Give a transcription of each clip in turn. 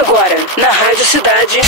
Agora, na Rádio Cidade.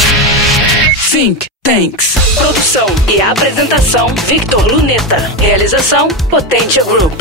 Think Tanks. Produção e apresentação: Victor Luneta. Realização: Potência Group.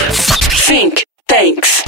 Think Tanks.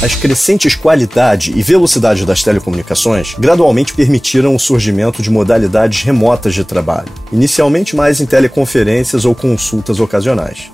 As crescentes qualidade e velocidade das telecomunicações gradualmente permitiram o surgimento de modalidades remotas de trabalho, inicialmente mais em teleconferências ou consultas ocasionais.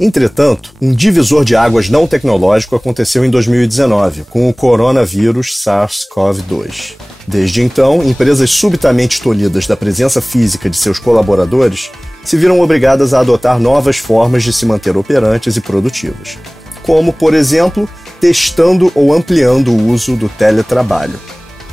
Entretanto, um divisor de águas não tecnológico aconteceu em 2019, com o coronavírus SARS-CoV-2. Desde então, empresas subitamente tolhidas da presença física de seus colaboradores se viram obrigadas a adotar novas formas de se manter operantes e produtivas, como, por exemplo, testando ou ampliando o uso do teletrabalho.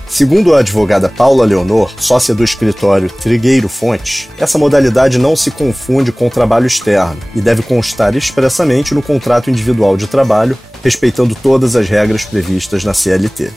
Segundo a advogada Paula Leonor, sócia do escritório Trigueiro Fontes, essa modalidade não se confunde com o trabalho externo e deve constar expressamente no contrato individual de trabalho, respeitando todas as regras previstas na CLT.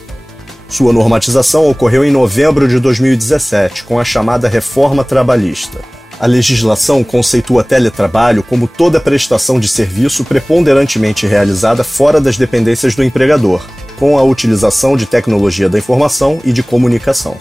Sua normatização ocorreu em novembro de 2017, com a chamada Reforma Trabalhista. A legislação conceitua teletrabalho como toda prestação de serviço preponderantemente realizada fora das dependências do empregador, com a utilização de tecnologia da informação e de comunicação.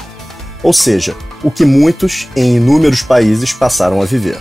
Ou seja, o que muitos, em inúmeros países, passaram a viver.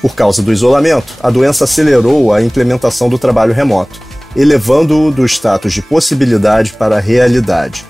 Por causa do isolamento, a doença acelerou a implementação do trabalho remoto, elevando-o do status de possibilidade para realidade.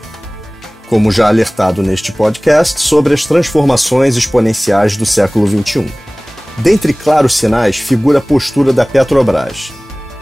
Como já alertado neste podcast sobre as transformações exponenciais do século XXI. Dentre claros sinais figura a postura da Petrobras,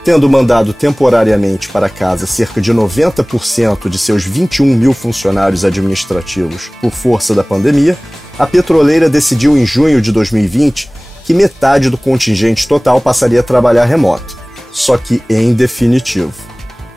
tendo mandado temporariamente para casa cerca de 90% de seus 21 mil funcionários administrativos por força da pandemia, a petroleira decidiu em junho de 2020 que metade do contingente total passaria a trabalhar remoto, só que em definitivo.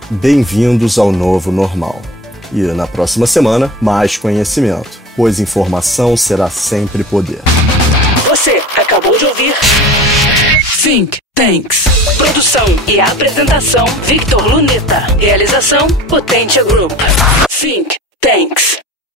Bem-vindos ao novo normal. E na próxima semana, mais conhecimento, pois informação será sempre poder. Você acabou de ouvir Think Tanks. Produção e apresentação: Victor Luneta. Realização: Potência Group. Think Tanks.